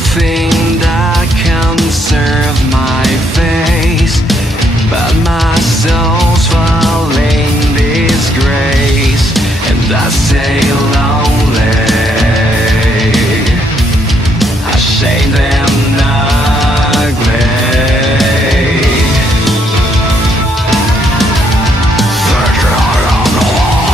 thing that can serve my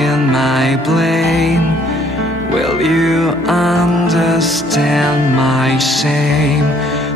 in my blame? Will you understand my shame?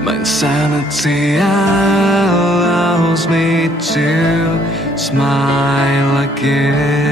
My insanity allows me to smile again.